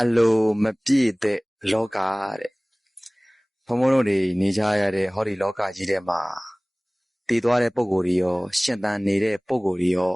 အလိုမပြည့်တဲ့လောကတဲ့ဘုံဘုံတို့တွေနေကြရတဲ့ဟောဒီလောကကြီးထဲမှာတည်သွားတဲ့ပုံကိုယ်တွေရော ရှင်သန်နေတဲ့ပုံကိုယ်တွေရော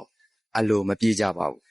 အလိုမပြည့်ကြပါဘူး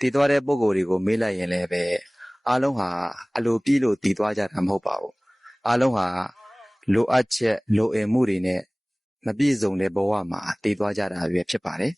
တည်သွားတဲ့ပုံကိုယ်တွေကိုမေးလိုက်ရင်လည်းပဲအားလုံးဟာအလိုပြည့်လို့တည်သွားကြတာမဟုတ်ပါဘူးအားလုံးဟာလိုအပ်ချက်လိုအပ်မှုတွေနဲ့မပြည့်စုံတဲ့ဘဝမှာတည်သွားကြတာပဲဖြစ်ပါတယ်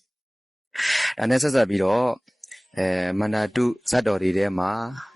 ဒါနဲ့ဆက်ဆက်ပြီးတော့ အဲမန္တာတုဇတ်တော်တွေထဲမှာ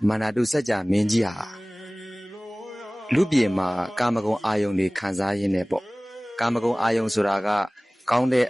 မန္တာတုစัจ जा မင်းကြီးဟာလူပြေမှာကာမဂုဏ်အာယုန်တွေခံစားရင်းနဲ့ပေါ့ကာမဂုဏ်အာယုန်ဆိုတာကကောင်းတဲ့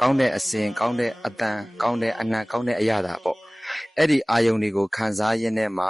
ကောင်းတဲ့အစဉ်ကောင်းတဲ့အတန်ကောင်းတဲ့အနံ့ကောင်းတဲ့အရာတာပေါ့အဲ့ဒီအာယုန်တွေကိုခံစားရင်းနဲ့မှ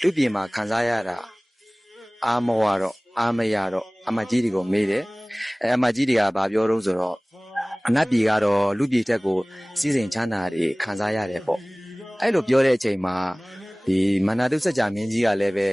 လူပြေမှာခံစားရတာအာမဝတော့အာမရတော့အမကြီးတွေကိုမေးတယ်အဲအမကြီးတွေကဗာပြောတော့ဆိုတော့ အနတ်ပြည်ကတော့လူပြည်တက်ကိုစီစဉ်ချမ်းသာတွေခံစားရတယ်ပေါ့အဲ့လိုပြောတဲ့အချိန်မှာဒီမန္နာတုစัจ जा မင်းကြီးကလည်းပဲ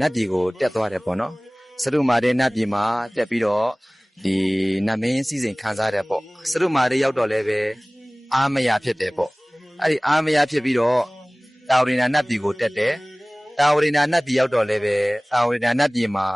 နတ်ပြည်ကိုတက်သွားတယ်ပေါ့နော်စရုမာတဲ့နတ်ပြည်မှာတက်ပြီးတော့ဒီနတ်မင်းစီစဉ်ခံစားတယ်ပေါ့စရုမာတဲ့ရောက်တော့လည်းပဲအာမယာဖြစ်တယ်ပေါ့အဲ့ဒီအာမယာဖြစ်ပြီးတော့တာဝရိနာနတ်ပြည်ကိုတက်တယ်တာဝရိနာနတ်ပြည်ရောက်တော့လည်းပဲတာဝရိနာနတ်ပြည်မှာ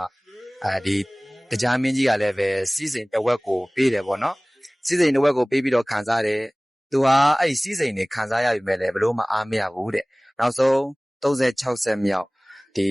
အဲဒီတရားမင်းကြီးကလည်းပဲစီစဉ်တဝက်ကိုပေးတယ်ပေါ့နော် စီးစိမ်တစ်ဝက်ကိုပေးပြီးတော့ခံစားတယ်။သူဟာအဲ့ဒီစီးစိမ်တွေခံစားရပြီမဲ့လည်းဘလို့မအားမရဘူးတဲ့။နောက်ဆုံး36ဆက်မြောက်ဒီ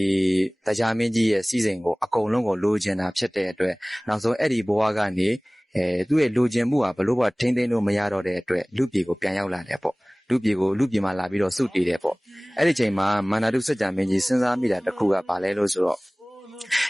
တရားမင်းကြီးရဲ့စီးစိမ်ကိုအကုန်လုံးကိုလိုချင်တာဖြစ်တဲ့အတွက်နောက်ဆုံးအဲ့ဒီဘဝကနေအဲသူ့ရဲ့လိုချင်မှုဟာဘလို့ဘထိမ့်သိမ်းလို့မရတော့တဲ့အတွက်လူပြည်ကိုပြန်ရောက်လာတယ်ပေါ့။လူပြည်ကိုလူပြည်မှာလာပြီးတော့စုတည်တယ်ပေါ့။အဲ့ဒီချိန်မှာမန္တတုစัจ जा မင်းကြီးစဉ်းစားမိတာတစ်ခုကဘာလဲလို့ဆိုတော့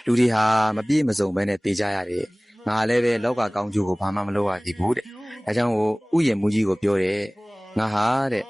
လူတွေဟာမပြည့်မစုံဘဲနဲ့တေးကြရတယ်။ ငါလည်းပဲလောကကောင်းကျိုးကိုဘာမှမလုပ်ရသေးဘူးတဲ့။ဒါကြောင့်ဟိုဥယျာဉ်မူကြီးကိုပြောတယ်။ငါဟာတဲ့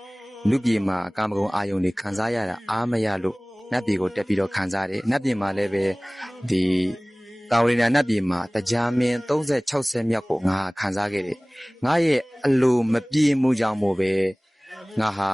လူပြေမှာကာမဂုဏ်အာယုန်တွေခံစားရတာအားမရလို့နတ်ပြည်ကိုတက်ပြီးတော့ခံစားတယ်။နတ်ပြည်မှာလည်းပဲဒီတာဝရိနာနတ်ပြည်မှာတရားမင်း36ဆယ်မြောက်ကိုငါခံစားခဲ့တယ်။ငါရဲ့အလိုမပြေမှုကြောင့်မို့ပဲငါဟာ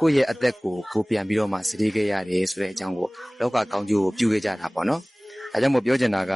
ကိုယ့်ရဲ့အသက်ကိုကိုပြန်ပြီးတော့မှစတိခဲ့ရတယ်ဆိုတဲ့အကြောင်းကိုလောကကောင်းကျိုးကိုပြုခဲ့ကြတာပေါ့နော်။အဲကြောင့်မို့ပြောချင်တာက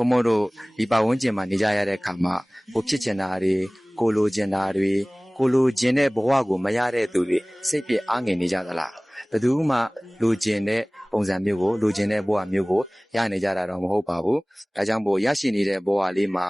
ဘုံဘုံတို့ဒီပတ်ဝန်းကျင်မှာနေကြရတဲ့အခါမှာကိုဖြစ်ချင်တာတွေကိုလိုချင်တာတွေကိုလိုချင်တဲ့ဘဝကိုမရတဲ့သူတွေစိတ်ပြည့်အားငယ်နေကြသလားဘယ်သူမှလိုချင်တဲ့ပုံစံမျိုးကိုလိုချင်တဲ့ဘဝမျိုးကိုရနေကြတာတော့မဟုတ်ပါဘူးဒါကြောင့်မို့ရရှိနေတဲ့ဘဝလေးမှာ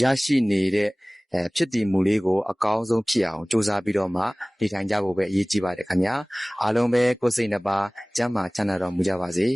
ရရှိနေတဲ့အဲဖြစ်တည်မှုလေးကိုအကောင်းဆုံးဖြစ်အောင်စူးစမ်းပြီးတော့မှနေထိုင်ကြဖို့ပဲအရေးကြီးပါတယ်ခင်ဗျာအားလုံးပဲကိုယ်စိတ်နှစ်ပါးကျမ်းမာချမ်းသာတော်မူကြပါစေ